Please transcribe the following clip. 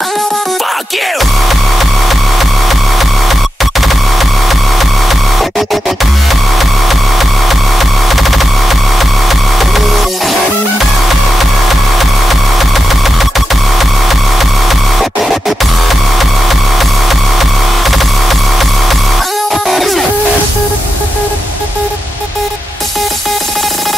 Fuck you!